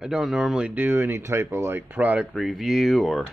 I don't normally do any type of like product review or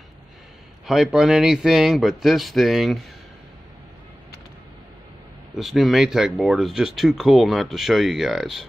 hype on anything, but this thing, this new Matek board is just too cool not to show you guys.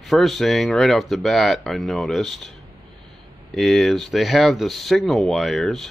First thing, right off the bat, I noticed is they have the signal wires,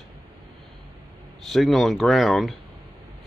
signal and ground,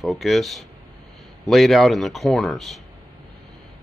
focus, laid out in the corners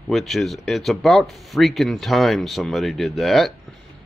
which is it's about freaking time somebody did that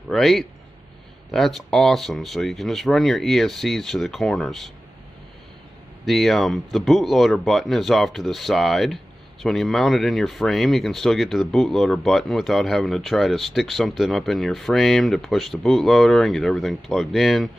right? That's awesome. So you can just run your ESCs to the corners. The um, the bootloader button is off to the side. So when you mount it in your frame you can still get to the bootloader button without having to try to stick something up in your frame to push the bootloader and get everything plugged in.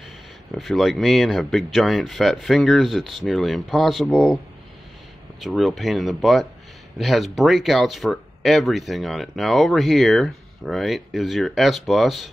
If you're like me and have big giant fat fingers it's nearly impossible. It's a real pain in the butt. It has breakouts for everything on it. Now over here, right, is your S bus.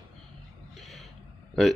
Uh,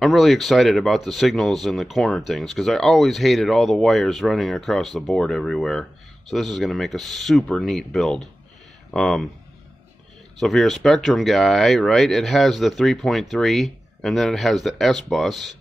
I'm really excited about the signals in the corner things because I always hated all the wires running across the board everywhere. So this is going to make a super neat build. Um, so if you're a Spektrum guy, right, it has the 3.3 and then it has the S bus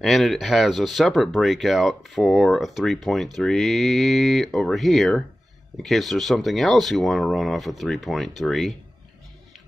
and it has a separate breakout for a 3.3 over here in case there's something else you want to run off of 3.3.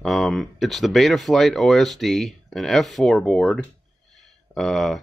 Um, it's the Betaflight OSD, an F4 board, uh,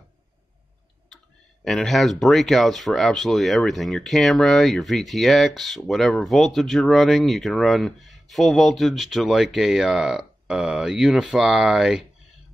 and it has breakouts for absolutely everything. Your camera, your VTX, whatever voltage you're running, you can run full voltage to like a uh, uh, Unify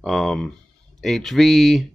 um, HV,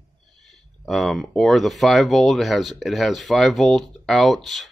um, or the 5 volt. It has it has 5 volt outs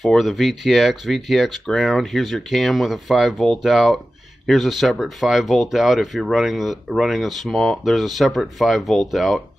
for the VTX, VTX ground. Here's your cam with a 5 volt out. Here's a separate 5 volt out if you're running the running a small. There's a separate 5 volt out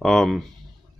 um,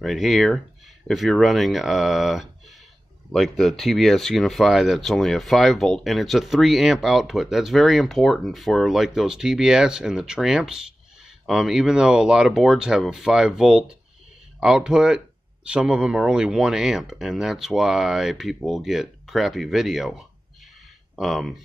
right here. If you're running uh, like the TBS Unify, that's only a 5 volt and it's a 3 amp output. That's very important for like those TBS and the Tramps. Um, even though a lot of boards have a 5 volt output, some of them are only one amp, and that's why people get crappy video. Um,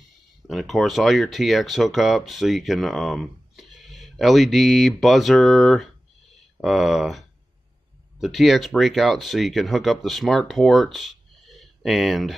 and of course, all your TX hookups, so you can um, LED buzzer, uh, the TX breakout, so you can hook up the smart ports and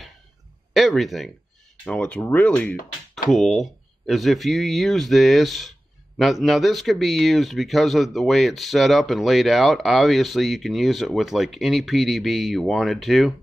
everything. Now, what's really cool is if you use this now, now this could be used because of the way it's set up and laid out. Obviously, you can use it with like any PDB you wanted to,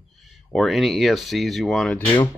or any ESCs you wanted to.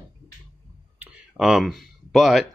Um, but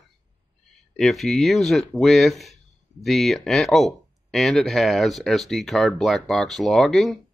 if you use it with the oh, and it has SD card black box logging,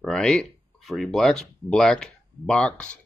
right? For you black black box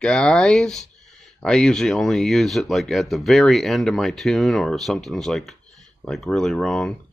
guys, I usually only use it like at the very end of my tune or something's like like really wrong.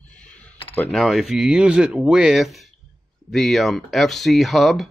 But now if you use it with the um, FC hub,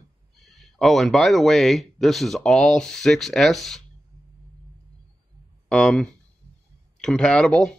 oh, and by the way, this is all 6S um, compatible.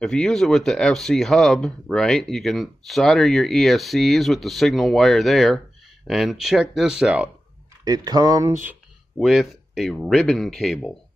If you use it with the FC hub, right, you can solder your ESCs with the signal wire there. And check this out. It comes with a ribbon cable.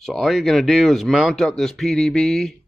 So all you're going to do is mount up this PDB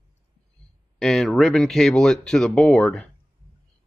and ribbon cable it to the board.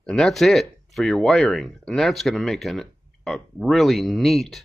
And that's it for your wiring. And that's going to make an, a really neat,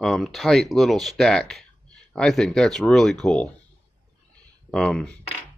um, tight little stack. I think that's really cool. Um,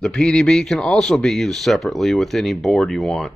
the PDB can also be used separately with any board you want,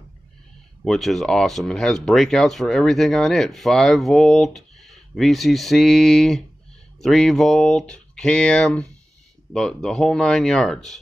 which is awesome. It has breakouts for everything on it 5 volt, VCC, 3 volt, cam, the, the whole nine yards.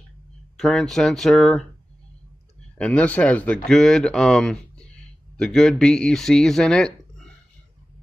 Current sensor, and this has the good um, the good BECs in it.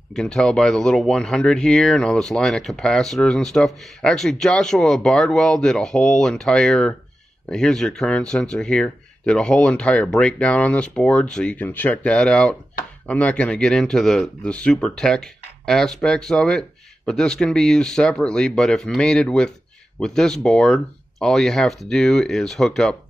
You can tell by the little 100 here and all this line of capacitors and stuff. Actually, Joshua Bardwell did a whole entire. Here's your current sensor here. Did a whole entire breakdown on this board, so you can check that out. I'm not going to get into the the super tech aspects of it, but this can be used separately. But if mated with with this board, all you have to do is hook up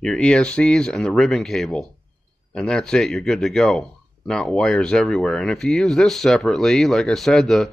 your ESCs and the ribbon cable. And that's it. You're good to go. Not wires everywhere. And if you use this separately, like I said, the,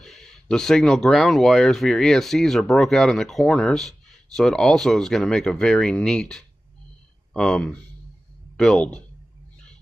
the signal ground wires for your ESCs are broke out in the corners. So it also is going to make a very neat um, build.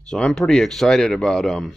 So I'm pretty excited about um,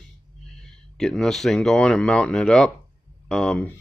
getting this thing going and mounting it up. Um,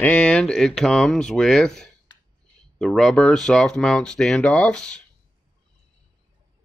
and it comes with the rubber soft mount standoffs.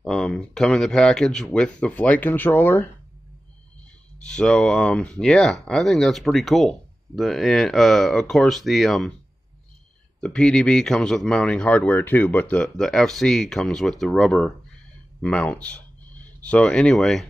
Um, come in the package with the flight controller. So um, yeah, I think that's pretty cool. The uh, of course the um, the PDB comes with mounting hardware too, but the the FC comes with the rubber mounts. So anyway,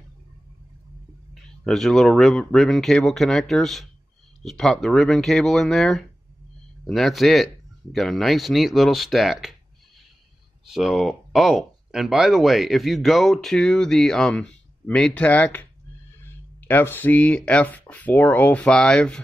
there's your little rib ribbon cable connectors. Just pop the ribbon cable in there, and that's it. Got a nice, neat little stack. So, oh, and by the way, if you go to the um, Matek FC F405,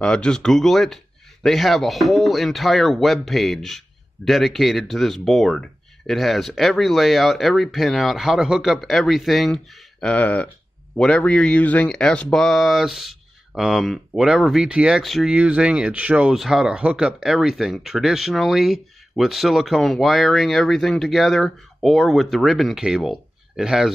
uh, just Google it. They have a whole entire web page dedicated to this board. It has every layout, every pinout, how to hook up everything, uh, whatever you're using, S Bus, um, whatever VTX you're using. It shows how to hook up everything traditionally with silicone wiring everything together or with the ribbon cable. It has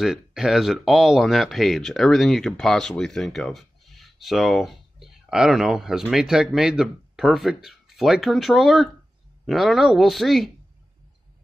it has it all on that page, everything you could possibly think of. So I don't know. Has Matek made the perfect flight controller? I don't know. We'll see.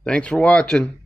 Thanks for watching.